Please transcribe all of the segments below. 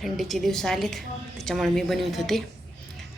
थंडीचे दिवस आलेत त्याच्यामुळे मी बनवत होते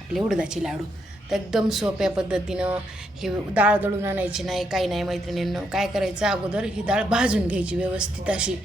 आपले उडदाचे लाडू. तर एकदम सोप्या पद्धतीनं हे डाळ दळून आणायची नाही काही नाही मैत्रिणींनं. काय करायचं? अगोदर ही डाळ भाजून घ्यायची व्यवस्थित अशी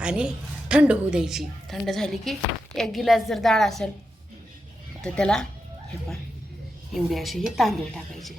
आणि थंड होऊ द्यायची. थंड झाली की एक गिलास जर डाळ असेल तर त्याला हे पा एवढे असे हे तांदूळ टाकायचे.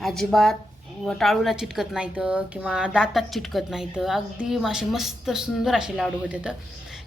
अजिबात व टाळूला चिटकत नाहीत किंवा दातात चिटकत नाहीत. अगदी असे मस्त सुंदर असे लाडू होते तर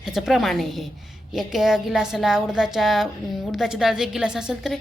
ह्याचं प्रमाण आहे हे. एक गिलासाला उडदाच्या उडदाची डाळ एक गिलास असेल तर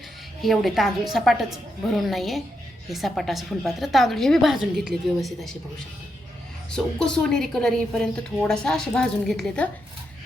हे एवढे तांदूळ सपाटच भरून नाही आहे हे सपाट असं फुलपात्र. तांदूळ हे बी भाजून घेतले व्यवस्थित असे बघू शकतो. सो उगो सोनेरी कलर येईपर्यंत थोडासा असे भाजून घेतले तर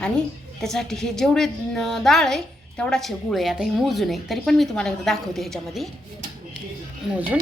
आणि त्याच्यासाठी हे जेवढे डाळ आहे तेवढाच हे गुळ आहे. आता हे मोजून आहे. तरी पण मी तुम्हाला एकदा दाखवते ह्याच्यामध्ये. मोजून.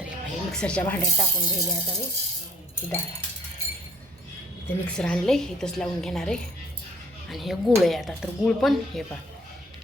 तर हे मिक्सरच्या भांड्यात टाकून घ्यायला आता मी. ही डाळ. ते मिक्सर आणलं आहे इथंच लावून घेणार आहे. आणि हे गुळ आहे आता तर गुळ पण हे पा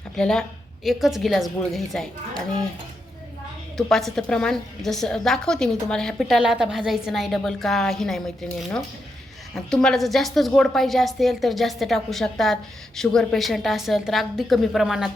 आपल्याला एकच गिलास गुळ घ्यायचा आहे. आणि तुपाचं तर प्रमाण जसं दाखवते मी तुम्हाला ह्या पिठाला आता भाजायचं नाही डबल काही नाही मैत्रिणींनो. आणि तुम्हाला जर जास्तच गोड पाहिजे असेल तर जास्त टाकू शकतात. शुगर पेशंट असेल तर अगदी कमी प्रमाणात.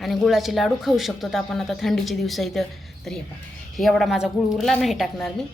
आणि गुळाचे लाडू खाऊ शकतो तर आपण आता थंडीचे दिवस इथं. तर हे पहा. हे एवढा माझा गुळ उरला नाही टाकणार मी.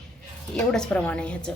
एवढंच प्रमाण आहे ह्याचं.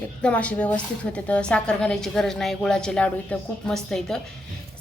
एकदम असे व्यवस्थित होते तर साखर घालायची गरज नाही गुळाचे लाडू इथं खूप मस्त इथं.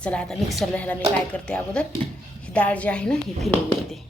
चला आता मिक्सरला ह्याला मी काय करते अगोदर ही डाळ जी आहे ना ही फिरवून घेते.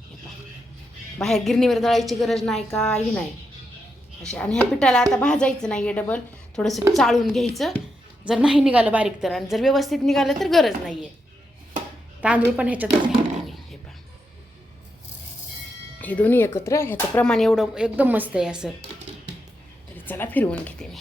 बाहेर गिरणीवर दळायची गरज नाही काही नाही. अशा आणि ह्या पिठाला आता भाजायचं नाही आहे डबल थोडंसं चाळून घ्यायचं. जर नाही निघालं बारीक तर आणि जर व्यवस्थित निघालं तर गरज नाही आहे तांदूळ पण ह्याच्यातच घ्यायला मी हे पहा. हे दोन्ही एकत्र ह्याचं प्रमाण एवढं एकदम मस्त आहे असं. चला फिरवून घेते मी.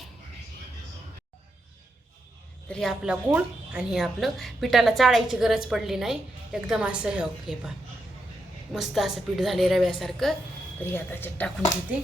तर हे आपला गूळ आणि हे आपलं पिठाला चाळायची गरज पडली नाही. एकदम असं हे ओके पहा. मस्त असं पीठ झाले रव्यासारखं. तर हे आता टाकून घेते.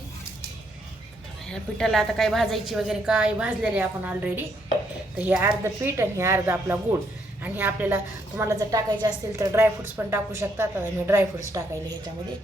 ह्या पिठाला आता काय भाजायची वगैरे काय भाजलेले आपण ऑलरेडी तर हे अर्ध पीठ आणि हे अर्ध आपला गूळ. आणि हे आपल्याला तुम्हाला जर टाकायचे असतील तर ड्रायफ्रुट्स पण टाकू शकतात. आणि मी ड्रायफ्रुट्स टाकायले ह्याच्यामध्ये.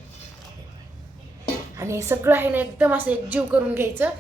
आणि हे सगळं आहे ना एकदम असं एकजीव करून घ्यायचं.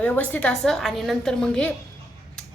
व्यवस्थित असं आणि नंतर मग हे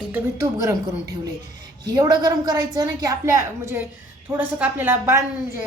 एकदम मी तूप गरम करून ठेवले. हे एवढं गरम करायचं ना की आपल्या म्हणजे थोडंसं का आपल्याला बाण म्हणजे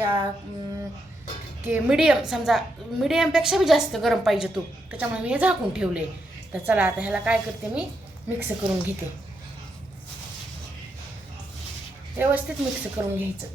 की मिडियम समजा मिडियमपेक्षा बी जास्त गरम पाहिजे तूप. त्याच्यामुळे मी हे झाकून ठेवले. तर चला आता ह्याला काय करते मी? मिक्स करून घेते. व्यवस्थित मिक्स करून घ्यायचं.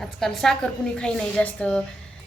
आजकाल साखर कुणी खाई नाही जास्त.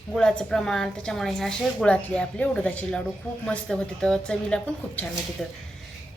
गुळाचं प्रमाण त्याच्यामुळे हे असे गुळातले आपले उडदाचे लाडू खूप मस्त होते तर चवीला पण खूप छान होते तर.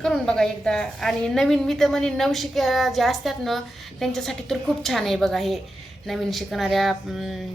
करून बघा एकदा. आणि नवीन मी तर म्हणे नवशिक्या ज्या असतात ना त्यांच्यासाठी तर खूप छान आहे बघा हे. नवीन शिकणाऱ्या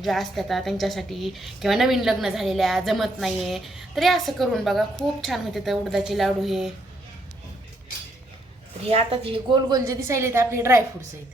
ज्या असतात त्यांच्यासाठी किंवा नवीन लग्न झालेल्या जमत नाही आहे तरी असं करून बघा खूप छान होते तर उडदाचे लाडू हे. तर हे आता हे गोल गोल जे दिसायले ते आपले ड्रायफ्रुट्स आहेत.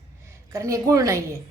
कारण हे गुळ नाही आहे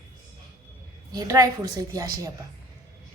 हे ड्रायफ्रुट्स आहेत हे असे आपण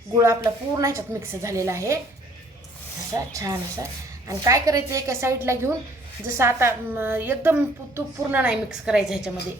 गुळ आपला पूर्ण ह्याच्यात मिक्स झालेला आहे. असा छान असा. आणि काय करायचं एका साईडला घेऊन जसं आता एकदम तूप पूर्ण नाही मिक्स करायचं ह्याच्यामध्ये.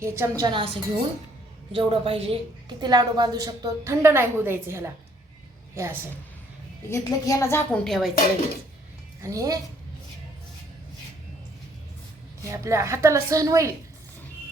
हे चमच्यानं असं घेऊन जेवढं पाहिजे किती लाडू बांधू शकतो थंड नाही होऊ द्यायचं ह्याला. हे असं. घेतलं की ह्याला झाकून ठेवायचं लगेच. आणि हे आपल्या हाताला सहन होईल.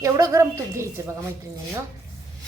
एवढं गरम तूप घ्यायचं बघा मैत्रिणींना.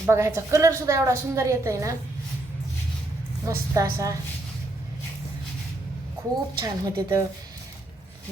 बघा ह्याचा कलरसुद्धा एवढा सुंदर येत आहे ना. मस्त असा. खूप छान होते तर.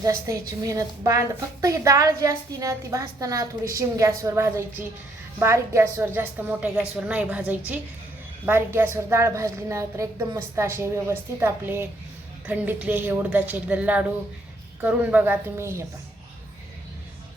जास्त ह्याची मेहनत बांध फक्त ही डाळ जी असती ना ती भाजताना थोडी शिम गॅसवर भाजायची. बारीक गॅसवर जास्त मोठ्या गॅसवर नाही भाजायची. बारीक गॅसवर डाळ भाजली ना तर एकदम मस्त असे व्यवस्थित आपले थंडीतले हे उडदाचे लाडू करून बघा तुम्ही हे पा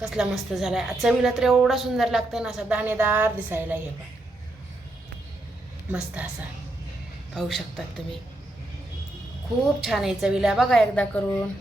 कसला मस्त झाला. आहे चवीला तर एवढा सुंदर लागतं ना असा दाणेदार दिसायला हे पा मस्त असा. पाहू शकतात तुम्ही. खूप छान आहे चवीला. बघा एकदा करून.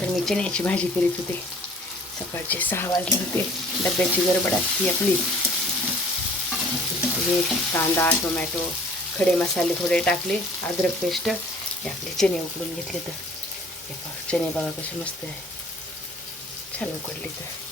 तर मी चण्याची भाजी करीत होते. सकाळचे सहा वाजले होते. डब्याची गडबड असते आपली. हे कांदा टोमॅटो खडे मसाले थोडे टाकले. अद्रक पेस्ट. हे आपले चणे उकडून घेतले तर. हे चणे बघा कसे मस्त आहे. छान उकडले तर.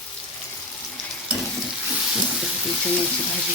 मस्त चण्याची भाजी.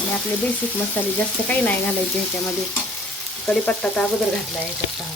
आणि आपले बेसिक मसाले जास्त काही नाही घालायचे ह्याच्यामध्ये. कढीपत्ताचा तर अगोदर घातला आहे ह्याच्यात पहा.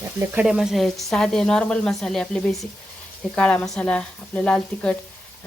हे आपले खडे मसाले साधे नॉर्मल मसाले आपले बेसिक हे काळा मसाला आपलं लाल तिखट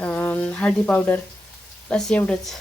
हळदी पावडर बस एवढंच.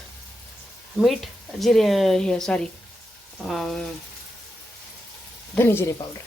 मीठ जिरे हे सॉरी धने जिरे पावडर.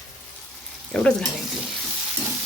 एवढंच घालायचं.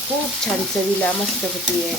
खूप छान चवीला मस्त होती आहे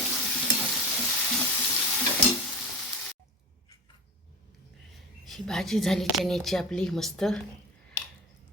ही भाजी झाली चण्याची आपली मस्त.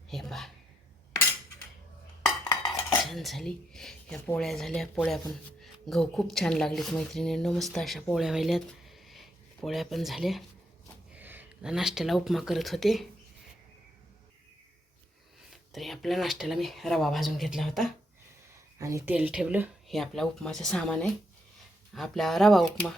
हे पा छान झाली. ह्या पोळ्या झाल्या. पोळ्या पण गहू खूप छान लागलेत मैत्रिणींनो. मस्त अशा पोळ्या व्हायल्यात. पोळ्या पण झाल्या. नाश्त्याला उपमा करत होते. तर आपल्या नाश्त्याला मी रवा भाजून घेतला होता. आणि तेल ठेवलं. हे आपला उपमाचं सामान आहे. आपला रवा उपमा.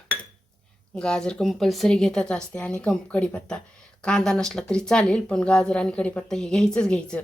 गाजर कंपल्सरी घेतच असते आणि कंप कढीपत्ता कांदा नसला तरी चालेल पण गाजर आणि कढीपत्ता हे घ्यायचंच घ्यायचं.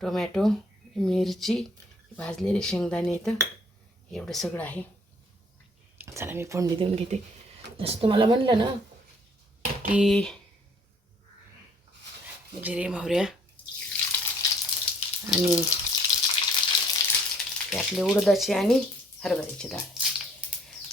टोमॅटो मिरची भाजलेले शेंगदाणे येतं एवढं सगळं आहे. चला मी फोडणी देऊन घेते. जसं तुम्हाला म्हणलं ना की म्हणजे जिरे मोहऱ्या आणि त्यातले उडदाची आणि हरभऱ्याची डाळ.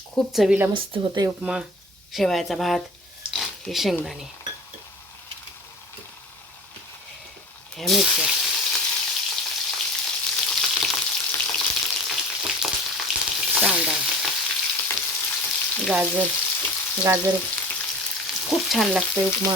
खूप चवीला मस्त होतं आहे उपमा. शेवयाचा भात हे शेंगदाणे. ह्या मिरच्या. कांदा. गाजर. गाजर खूप छान लागतं उपमा.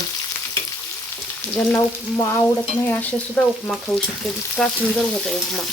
ज्यांना उपमा आवडत नाही असे सुद्धा उपमा खाऊ शकते. इतका सुंदर होता आहे उपमा.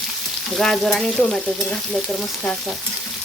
गाजर आणि टोमॅटो जर घातलं तर मस्त असा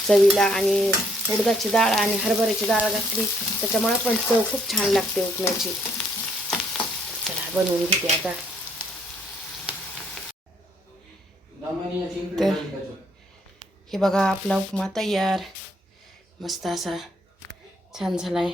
चवीला आणि उडदाची डाळ आणि हरभऱ्याची डाळ घातली त्याच्यामुळे पण चव खूप छान लागते उपम्याची चला बनवून घेते आता. तर हे बघा आपला उपमा तयार. मस्त असा छान झाला आहे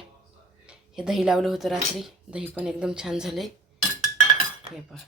हे दही लावलं होतं रात्री. दही पण एकदम छान झालं आहे हे पहा.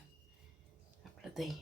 आपलं दही.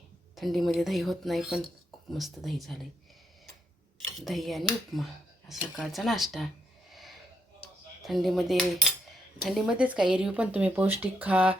थंडीमध्ये दही होत नाही पण खूप मस्त दही झालं आहे दही आणि उपमा. सकाळचा नाश्ता. थंडीमध्ये थंडीमध्येच काय? एरवी पण तुम्ही पौष्टिक खा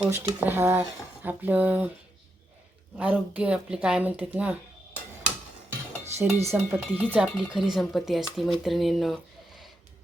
पौष्टिक राहा. आपलं आरोग्य आपले काय म्हणतात ना? शरीर संपत्ती हीच आपली खरी संपत्ती असते मैत्रिणींनं.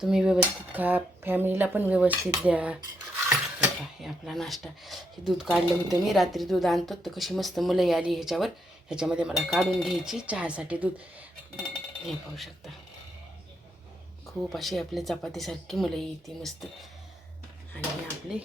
तुम्ही व्यवस्थित खा फॅमिलीला पण व्यवस्थित द्या. हे आपला नाश्ता. हे दूध काढलं होतं मी रात्री दूध आणतो तर कशी मस्त मुलंही आली ह्याच्यावर. ह्याच्यामध्ये मला काढून घ्यायची चहासाठी दूध. हे पाहू शकता. खूप अशी आपल्या चपातीसारखी मुलं येते मस्त. आणि आपले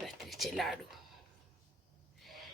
रात्रीचे लाडू.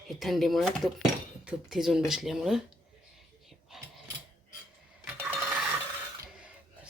हे थंडीमुळं तूप तूप थिजून बसल्यामुळं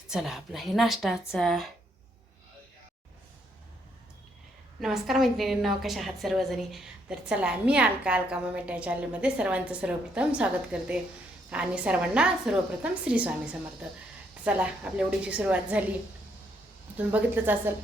चला आपला हे नाश्ताचा. नमस्कार मैत्रिणींना कशा आहात सर्वजणी? तर चला मी अलका अलका मोमेंट या चॅनलमध्ये सर्वांचं सर्वप्रथम स्वागत करते. आणि सर्वांना सर्वप्रथम श्री स्वामी समर्थ. चला आपल्या उडीची सुरुवात झाली. तुम्ही बघितलंच असेल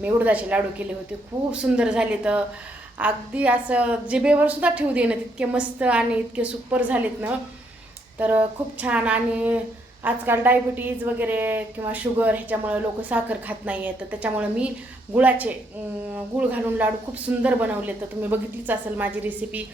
मी उडदाचे लाडू केले होते. खूप सुंदर झाले तर. अगदी असं जिबेवर सुद्धा ठेवू दे ना तितके मस्त आणि इतके सुपर झालेत ना. तर खूप छान आणि आजकाल डायबिटीज वगैरे किंवा शुगर ह्याच्यामुळे लोक साखर खात नाही आहे तर त्याच्यामुळे मी गुळाचे गुळ घालून लाडू खूप सुंदर बनवले तर तुम्ही बघितलीच असेल माझी रेसिपी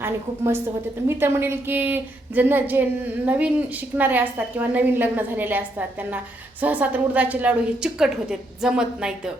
आणि खूप मस्त होते. तर मी तर म्हणेल की जे न जे नवीन शिकणारे असतात किंवा नवीन लग्न झालेले असतात त्यांना सहसा तर उडदाचे लाडू हे चिकट होते जमत नाही तर.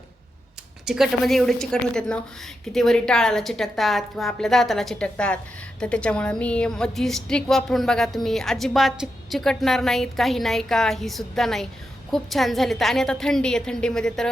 चिकट म्हणजे एवढे चिकट होतात ना की ते वरी टाळाला चिटकतात किंवा आपल्या दाताला चिटकतात. तर त्याच्यामुळं मी मग ती स्ट्रिक वापरून बघा तुम्ही अजिबात चिक चिकटणार नाहीत काही नाही काही सुद्धा नाही. खूप छान झाले तर आणि आता थंडी आहे थंडीमध्ये तर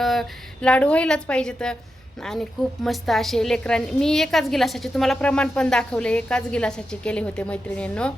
लाडू व्हायलाच पाहिजे तर आणि खूप मस्त असे लेकरांनी मी एकाच गिलासाचे तुम्हाला प्रमाण पण दाखवले एकाच गिलासाचे केले होते मैत्रिणींनो.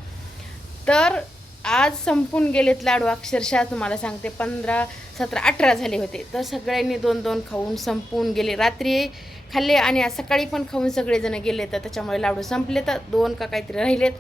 तर आज संपून गेलेत लाडू. अक्षरशः तुम्हाला सांगते पंधरा सतरा अठरा झाले होते. तर सगळ्यांनी दोन दोन खाऊन संपून गेले. रात्री खाल्ले आणि आज सकाळी पण खाऊन सगळेजण गेले तर त्याच्यामुळे लाडू संपले तर दोन का काहीतरी राहिलेत.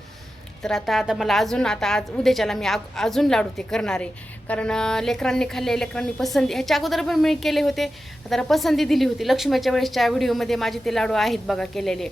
तर आता आता मला अजून आता आज उद्याच्याला मी आग- अजून लाडू ते करणार आहे. कारण लेकरांनी खाल्ले लेकरांनी पसंती ह्याच्या अगोदर पण मी केले होते. आता पसंती दिली होती. लक्ष्मीच्या वेळेसच्या व्हिडिओमध्ये माझे ते लाडू आहेत बघा केलेले.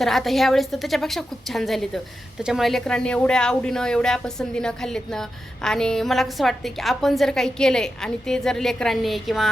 तर आता ह्या वेळेस तर त्याच्यापेक्षा खूप छान झाली तर त्याच्यामुळे लेकरांनी एवढ्या आवडीनं एवढ्या पसंतीनं खाल्लेत ना. आणि मला कसं वाटतं की आपण जर काही केलं आहे आणि ते जर लेकरांनी किंवा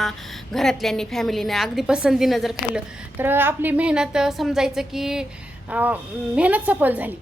घरातल्यांनी फॅमिलीनं अगदी पसंतीनं जर खाल्लं तर आपली मेहनत समजायचं की मेहनत सफल झाली.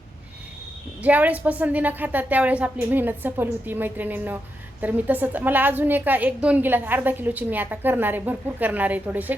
ज्यावेळेस पसंतीनं खातात त्यावेळेस आपली मेहनत सफल होती मैत्रिणींनं. तर मी तसंच मला अजून एका एक दोन गिलास अर्धा किलोची मी आता करणार आहे भरपूर करणार आहे थोडेसे.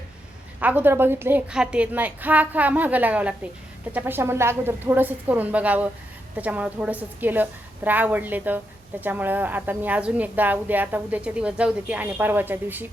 अगोदर बघितलं हे खाते नाही खा खा महागं लागावं लागते त्याच्यापेक्षा म्हणलं अगोदर थोडंसंच करून बघावं. त्याच्यामुळं थोडंसंच केलं तर आवडले तर. त्याच्यामुळं आता मी अजून एकदा उद्या आता उद्याच्या दिवस जाऊ देते आणि परवाच्या दिवशी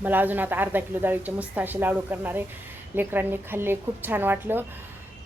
मला अजून आता अर्धा किलो डाळीचे मस्त असे लाडू करणार आहे. लेकरांनी खाल्ले खूप छान वाटलं.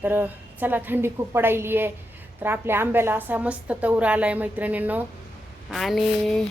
तर चला थंडी खूप पडायली आहे तर आपल्या आंब्याला असा मस्त तौर आला आहे मैत्रिणींनो. आणि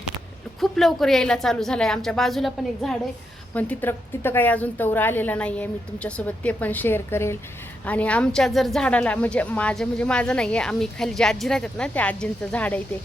खूप लवकर यायला चालू झाला आहे आमच्या बाजूला पण एक झाड आहे पण तिथं तिथं काही अजून तौर आलेला नाही आहे मी तुमच्यासोबत ते पण शेअर करेल. आणि आमच्या जर झाडाला म्हणजे माझं म्हणजे माझं नाही आहे आम्ही खाली जे आजी राहतात ना त्या आजींचं झाड आहे ते.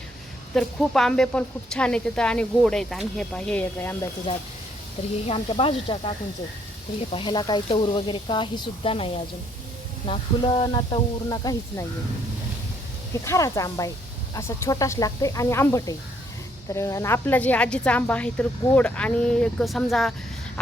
तर खूप आंबे पण खूप छान आहेत तिथं आणि गोड आहेत. आणि हे पा हे एक आहे आंब्याचं झाड. तर हे हे आमच्या बाजूच्या काकूंचं. तर हे पा ह्याला काही तौर वगैरे काही सुद्धा नाही अजून. ना फुलं ना तौर ना काहीच नाही आहे हे खाराचा आंबा आहे. असा छोटाच लागतंय आणि आंबट आहे. तर आणि आपला जे आजीचा आंबा आहे तर गोड आणि एक समजा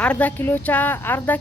अर्धा किलोच्या अर्धा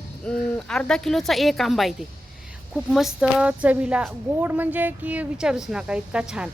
अर्धा किलोचा एक आंबा आहे ते. खूप मस्त चवीला गोड म्हणजे की विचारूच नका इतका छान.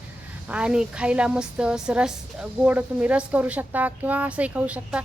आणि खायला मस्त असं रस गोड तुम्ही रस करू शकता किंवा असंही खाऊ शकता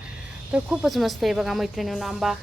तर खूपच मस्त आहे बघा मैत्रिणीनं आंबा.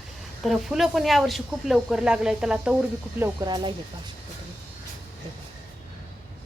तर फुलं पण यावर्षी खूप लवकर लागलं आहे त्याला तौर बी खूप लवकर आला हे पाहू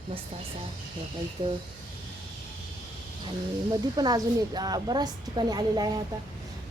मस्त असा हे इथं. आणि मध्ये पण अजून एक बऱ्याच ठिकाणी आलेला आहे आता.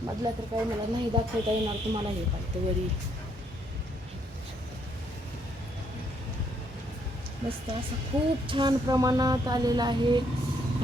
मधला तर काही मला नाही दाखवता येणार तुम्हाला हे पाहिजे वरी. मस्त असा खूप छान प्रमाणात आलेला आहे.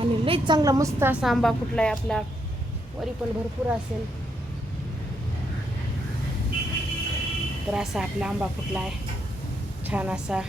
आणि लईच चांगला मस्त असा आंबा फुटला आहे आपला. वरी पण भरपूर असेल. तर असा आपला आंबा फुटला आहे छान असा.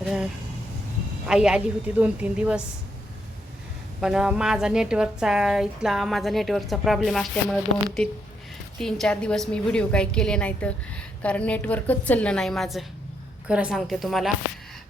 तर आई आली होती दोन तीन दिवस. पण माझा नेटवर्कचा इथला माझा नेटवर्कचा प्रॉब्लेम असल्यामुळं दोन ते तीन चार दिवस मी व्हिडिओ काही केले नाही तर कारण नेटवर्कच चाललं नाही माझं. खरं सांगते तुम्हाला.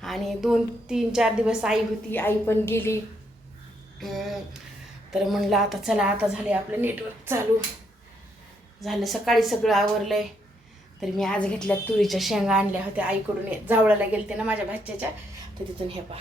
आणि दोन तीन चार दिवस आई होती आई पण गेली. तर म्हणलं आता चला आता झाले आपलं नेटवर्क चालू. झालं सकाळी सगळं आवरलं आहे तर मी आज घेतल्या तुरीच्या शेंगा आणल्या होत्या. आईकडून ये- जावळाला गेलते ना माझ्या भाच्याच्या. तर तिथून हे पा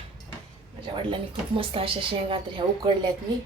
माझ्या वडिलांनी खूप मस्त अशा शेंगा तर ह्या उकडल्यात मी.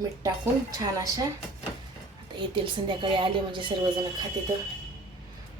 मीठ टाकून छान अशा. आता येतील संध्याकाळी आले म्हणजे सर्वजण खाते तर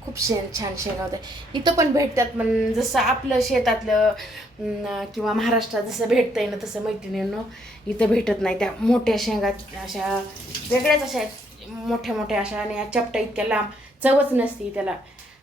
खूप शेण छान शेंगा होत्या. इथं पण भेटतात पण जसं आपलं शेतातलं किंवा महाराष्ट्रात जसं भेटतं आहे ना तसं मैत्रिणींनो इथं भेटत नाही. त्या मोठ्या शेंगा अशा वेगळ्याच अशा आहेत. मोठ्या मोठ्या अशा आणि या चपट्या इतक्या लांब. चवच नसती त्याला.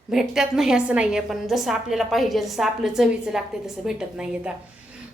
भेटतात नाही असं नाही आहे पण जसं आपल्याला पाहिजे जसं आपलं चवीचं लागते तसं भेटत नाही आता.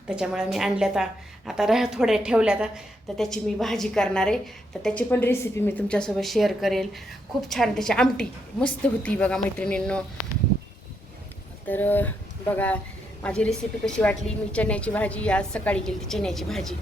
त्याच्यामुळे मी आणल्या आता. आता रह थोड्या ठेवल्या आता. तर त्याची मी भाजी करणार आहे. तर त्याची पण रेसिपी मी तुमच्यासोबत शेअर करेल. खूप छान त्याची आमटी मस्त होती बघा मैत्रिणींनो. तर बघा माझी रेसिपी कशी वाटली? मी चण्याची भाजी आज सकाळी केली ती चण्याची भाजी.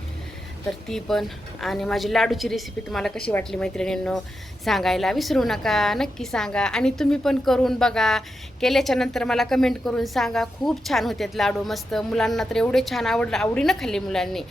तर ती पण. आणि माझी लाडूची रेसिपी तुम्हाला कशी वाटली मैत्रिणींनो सांगायला विसरू नका. नक्की सांगा. आणि तुम्ही पण करून बघा. केल्याच्यानंतर मला कमेंट करून सांगा. खूप छान होतात लाडू मस्त. मुलांना तर एवढे छान आवड आवडीनं खाल्ली मुलांनी.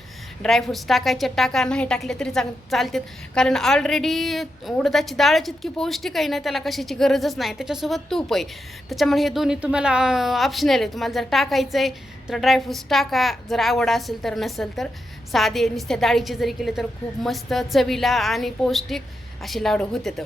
ड्रायफ्रुट्स टाकायचे टाका नाही टाकले तरी चांग चालतात कारण ऑलरेडी उडदाची डाळच इतकी पौष्टिक आहे ना त्याला कशाची गरजच नाही. त्याच्यासोबत तूप आहे. त्याच्यामुळे हे दोन्ही तुम्हाला ऑप्शनल आहे. तुम्हाला जर टाकायचं आहे तर ड्रायफ्रुट्स टाका. जर आवड असेल तर नसेल तर. साधे नुसत्या डाळीचे जरी केले तर खूप मस्त चवीला आणि पौष्टिक असे लाडू होते तर.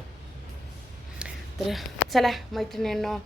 तर चला मैत्रिणींनो.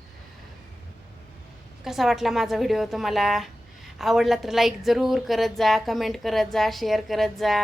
कसा वाटला माझा व्हिडिओ तुम्हाला? आवडला तर लाईक जरूर करत जा कमेंट करत जा शेअर करत जा.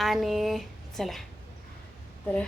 आणि चला. तर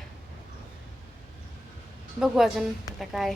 बघू अजून आता काय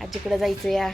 आजीकडे जायचं या.